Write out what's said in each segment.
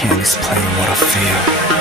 can't explain what I feel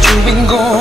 주인공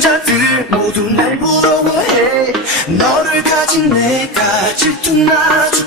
자들 모두 날 부러워해. 너를 가진 내가 질투나지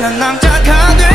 나는 남자가 돼.